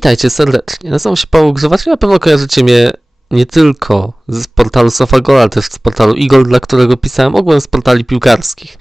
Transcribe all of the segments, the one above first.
Witajcie serdecznie. Nazywam się Paweł Grzewacz i na pewno kojarzycie mnie nie tylko z portalu SofaGol, ale też z portalu Igol, dla którego pisałem ogółem z portali piłkarskich.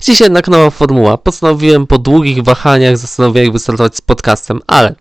Dzisiaj jednak nowa formuła. Postanowiłem po długich wahaniach zastanowieniach wystartować z podcastem, ale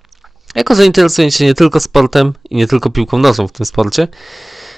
jako, że interesuję się nie tylko sportem i nie tylko piłką nożną w tym sporcie,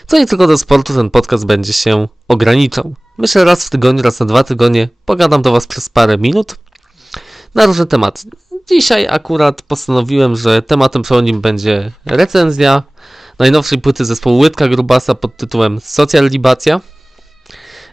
to nie tylko do sportu ten podcast będzie się ograniczał. Myślę raz w tygodniu, raz na dwa tygodnie pogadam do Was przez parę minut na różne tematy. Dzisiaj akurat postanowiłem, że tematem przewodnim będzie recenzja najnowszej płyty zespołu Łydka Grubasa pod tytułem Social Libacja,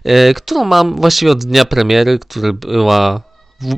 e, którą mam właściwie od dnia premiery, który była w,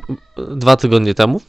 dwa tygodnie temu.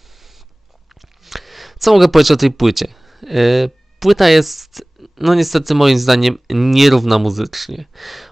Co mogę powiedzieć o tej płycie? E, Płyta jest, no niestety moim zdaniem, nierówna muzycznie.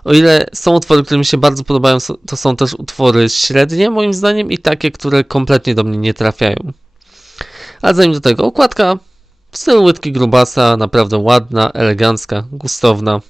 O ile są utwory, które mi się bardzo podobają, to są też utwory średnie moim zdaniem i takie, które kompletnie do mnie nie trafiają. Ale zanim do tego, okładka w stylu łydki grubasa, naprawdę ładna, elegancka, gustowna.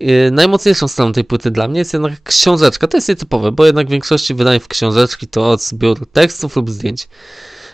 Yy, najmocniejszą stroną tej płyty dla mnie jest jednak książeczka. To jest nietypowe, bo jednak w większości w książeczki to zbiór tekstów lub zdjęć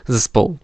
zespołu.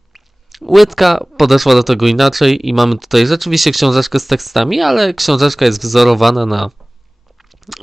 Łydka podeszła do tego inaczej i mamy tutaj rzeczywiście książeczkę z tekstami, ale książeczka jest wzorowana na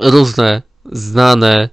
różne znane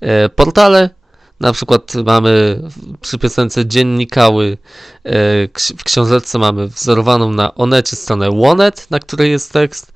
e, portale. Na przykład mamy przy piosence Dziennikały e, w książeczce mamy wzorowaną na Onecie stronę Wonet, na której jest tekst.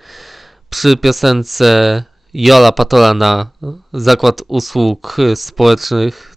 Przy piosence Jola Patola na Zakład Usług Społecznych,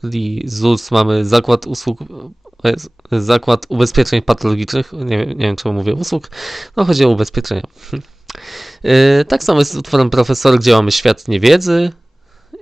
czyli ZUS mamy Zakład Usług Jezu, Zakład Ubezpieczeń Patologicznych, nie, nie wiem czemu mówię usług, no chodzi o ubezpieczenia. Yy, tak samo jest z utworem Profesor, gdzie mamy Świat Niewiedzy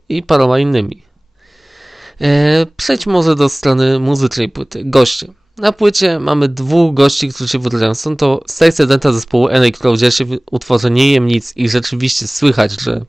i paroma innymi. Yy, Przejdźmy może do strony muzycznej płyty. Goście. Na płycie mamy dwóch gości, którzy się wyróżniają. Są to sekcja denta zespołu NA, która udziela się utworze Nie jem nic i rzeczywiście słychać, że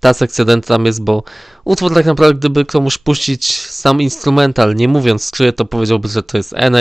ta sekcja denta tam jest, bo utwór tak naprawdę, gdyby komuś puścić sam instrumental, nie mówiąc czyje, to powiedziałby, że to jest NA,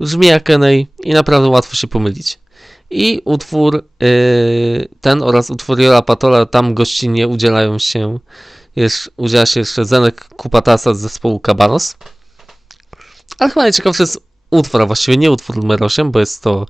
brzmi jak NA i naprawdę łatwo się pomylić. I utwór yy, ten oraz utwór Jola Patola, tam gościnnie udzielają się, jeszcze, udziela się jeszcze Zenek Kupatasa z zespołu Cabanos. Ale chyba najciekawszy jest utwór, a właściwie nie utwór numer 8, bo jest to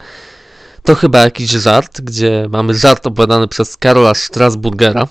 to chyba jakiś żart, gdzie mamy żart opowiadany przez Karola Strasburgera,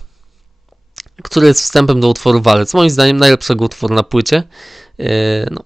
który jest wstępem do utworu Walec. Moim zdaniem najlepszego utworu na płycie. Yy, no.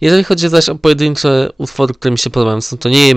Jeżeli chodzi zaś o pojedyncze utwory, które mi się podobają, są to nie.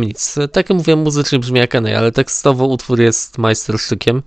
Tak jak mówiłem, muzycznie brzmi jak Enej, ale tekstowo utwór jest majstersztykiem.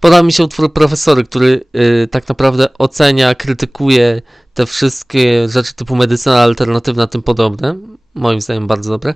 Podoba mi się utwór Profesory, który yy, tak naprawdę ocenia, krytykuje te wszystkie rzeczy typu medycyna alternatywna, tym podobne. Moim zdaniem bardzo dobre.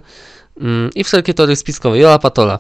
Yy, I wszelkie teorie spiskowe. Jola Patola.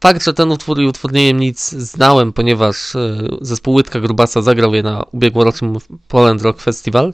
Fakt, że ten utwór i utwór Nie Nic znałem, ponieważ e, zespół Łydka Grubasa zagrał je na ubiegłorocznym Poland Rock Festival.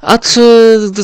A czy gdy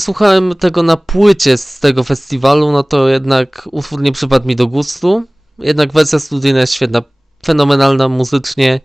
tego na płycie z tego festiwalu, no to jednak utwór nie przypadł mi do gustu. Jednak wersja studyjna jest świetna, fenomenalna muzycznie,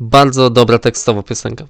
bardzo dobra tekstowo piosenka.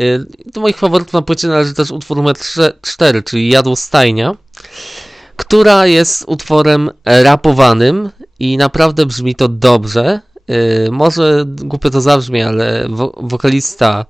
E, Do moich faworytów na płycie należy też utwór numer 4, czyli Jadło Stajnia, która jest utworem rapowanym i naprawdę brzmi to dobrze. Yy, może głupio to zabrzmi, ale wo- wokalista,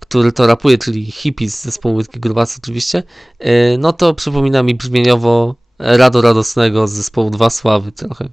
który to rapuje, czyli hippies z zespołu Łydki Grubas oczywiście, yy, no to przypomina mi brzmieniowo Rado Radosnego z zespołu Dwa Sławy trochę.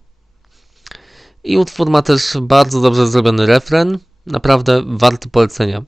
I utwór ma też bardzo dobrze zrobiony refren, naprawdę warty polecenia.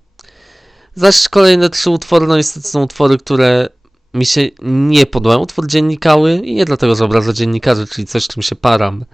Zaś kolejne trzy utwory, no niestety są utwory, które mi się nie podobają. Utwór dziennikały i nie dlatego, że obraża dziennikarzy, czyli coś, czym się param.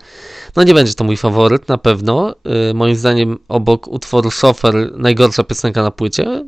No nie będzie to mój faworyt, na pewno. Yy, moim zdaniem obok utworu Szofer najgorsza piosenka na płycie.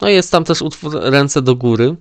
No jest tam też utwór Ręce do góry,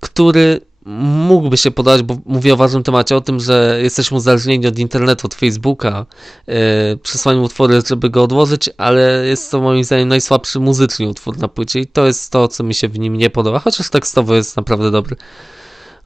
który mógłby się podać, bo mówię o ważnym temacie, o tym, że jesteśmy uzależnieni od internetu, od Facebooka, yy, przesłaniu utwory, żeby go odłożyć, ale jest to moim zdaniem najsłabszy muzycznie utwór na płycie i to jest to, co mi się w nim nie podoba, chociaż tekstowo jest naprawdę dobry.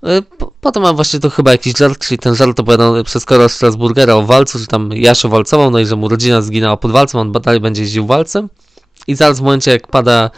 Yy, po- Potem mam właśnie to chyba jakiś żart, czyli ten żart opowiadany przez Karola Strasburgera o walcu, że tam Jasio walcował, no i że mu rodzina zginęła pod walcem, on dalej będzie jeździł walcem. I zaraz w momencie jak pada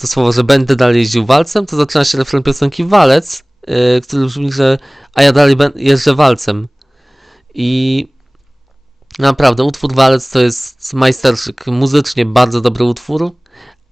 to słowo, że będę dalej jeździł walcem, to zaczyna się refren piosenki Walec, yy, który brzmi, że a ja dalej jeżdżę walcem. I naprawdę, utwór Walec to jest majsterszyk, muzycznie bardzo dobry utwór,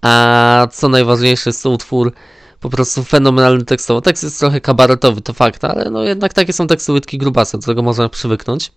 a co najważniejsze jest to utwór po prostu fenomenalny tekstowo. Tekst jest trochę kabaretowy, to fakt, ale no jednak takie są teksty Łydki Grubasa, do tego można przywyknąć.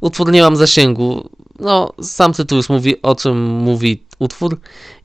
Utwór nie mam zasięgu. No, sam tytuł już mówi o czym mówi utwór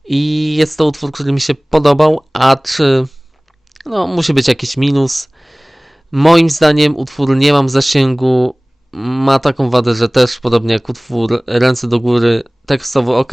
i jest to utwór, który mi się podobał, a czy no, musi być jakiś minus. Moim zdaniem utwór nie mam zasięgu. Ma taką wadę, że też podobnie jak utwór Ręce do góry, tekstowo ok,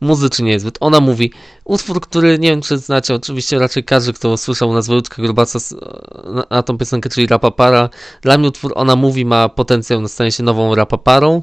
muzycznie niezbyt. Ona mówi, utwór, który nie wiem czy znacie, oczywiście raczej każdy, kto słyszał nazwę Łódka Grubasa s- na, na tą piosenkę, czyli Rapapara. Dla mnie utwór Ona mówi ma potencjał na stanie się nową Rapaparą.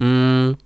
Mm.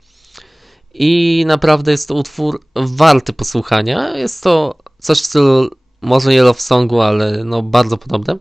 I naprawdę jest to utwór warty posłuchania. Jest to coś w stylu może nie love songu, ale no bardzo podobne.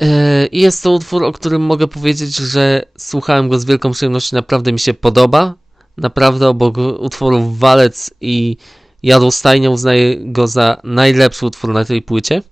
Yy, I jest to utwór, o którym mogę powiedzieć, że słuchałem go z wielką przyjemnością, naprawdę mi się podoba. Naprawdę obok utworów Walec i Jadłostajnia uznaję go za najlepszy utwór na tej płycie.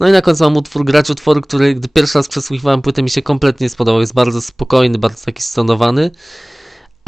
No i na końcu mam utwór Grać utwory, który gdy pierwszy raz przesłuchiwałem płytę mi się kompletnie nie spodobał. Jest bardzo spokojny, bardzo taki stonowany.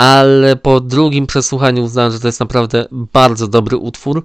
Ale po drugim przesłuchaniu uznałem, że to jest naprawdę bardzo dobry utwór.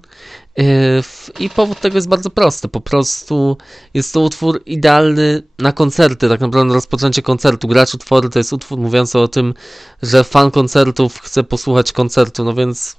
W- I powód tego jest bardzo prosty. Po prostu jest to utwór idealny na koncerty, tak naprawdę na rozpoczęcie koncertu. Gracz utwory to jest utwór mówiący o tym, że fan koncertów chce posłuchać koncertu, no więc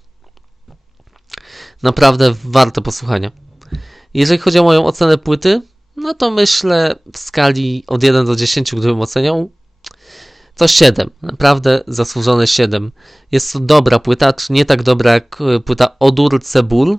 naprawdę warte posłuchania. Jeżeli chodzi o moją ocenę płyty, no to myślę w skali od 1 do 10, gdybym oceniał, to 7. Naprawdę zasłużone 7. Jest to dobra płyta, czy nie tak dobra jak y, płyta Odur Cebul,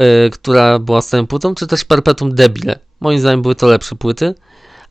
y, która była stałą płytą, czy też Perpetuum Debile. Moim zdaniem były to lepsze płyty,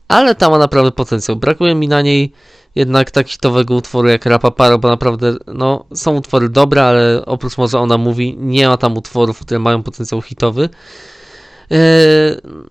ale ta ma naprawdę potencjał. Brakuje mi na niej jednak tak hitowego utworu jak Rapaparo, bo naprawdę no, są utwory dobre, ale oprócz może ona mówi, nie ma tam utworów, które mają potencjał hitowy. Yy,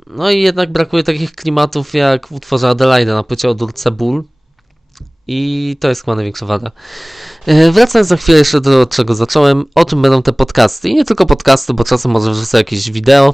No i jednak brakuje takich klimatów jak w utworze Adelaide na płycie Odur Cebul. I to jest chyba największa wada. Yy, Wracając za chwilę jeszcze do czego zacząłem, o czym będą te podcasty. I nie tylko podcasty, bo czasem może wrzucę jakieś wideo.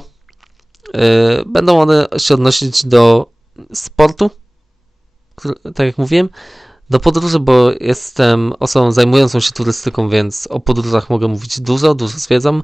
Yy, Będą one się odnosić do sportu, tak jak mówiłem, do podróży, bo jestem osobą zajmującą się turystyką, więc o podróżach mogę mówić dużo, dużo zwiedzam.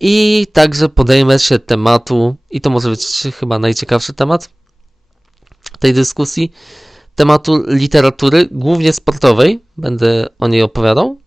I także podejmę się tematu, i to może być chyba najciekawszy temat tej dyskusji, tematu literatury, głównie sportowej. Będę o niej opowiadał.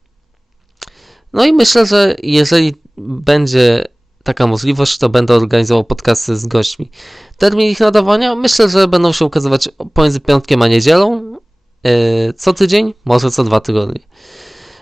No i myślę, że jeżeli będzie taka możliwość, to będę organizował podcasty z gośćmi. Termin ich nadawania myślę, że będą się ukazywać pomiędzy piątkiem a niedzielą. Yy, co tydzień, może co dwa tygodnie.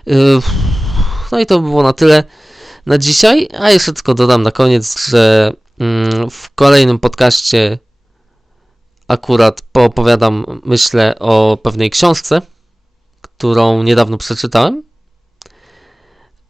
Yy, no i to by było na tyle na dzisiaj, a jeszcze tylko dodam na koniec, że mm, w kolejnym podcaście akurat poopowiadam, myślę, o pewnej książce, którą niedawno przeczytałem.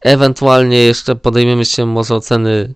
Ewentualnie jeszcze podejmiemy się może oceny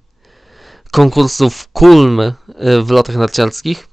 konkursów Kulm y, w lotach narciarskich.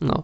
No.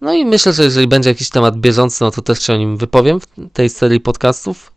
No i myślę, że jeżeli będzie jakiś temat bieżący, no to też się o nim wypowiem w tej serii podcastów.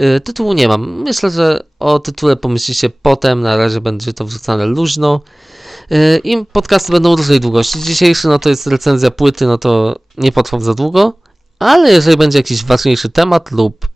Y, Tytułu nie mam. Myślę, że o tytule pomyślicie potem. Na razie będzie to wrzucane luźno. Y, I podcasty będą różnej długości. Dzisiejszy no to jest recenzja płyty, no to nie potrwa za długo. Ale jeżeli będzie jakiś ważniejszy temat lub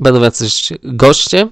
będą jacyś goście,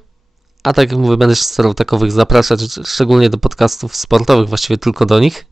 a tak jak mówię, będę się starał takowych zapraszać, szczególnie do podcastów sportowych, właściwie tylko do nich.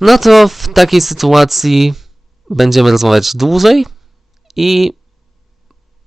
No to w takiej sytuacji będziemy rozmawiać dłużej i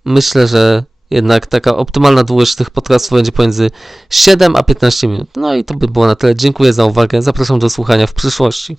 myślę, że jednak taka optymalna długość tych podcastów będzie pomiędzy 7 a 15 minut. No i to by było na tyle. Dziękuję za uwagę. Zapraszam do słuchania w przyszłości.